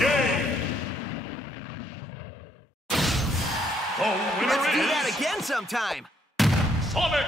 Yeah. The winner Let's is... do that again sometime. Sonic!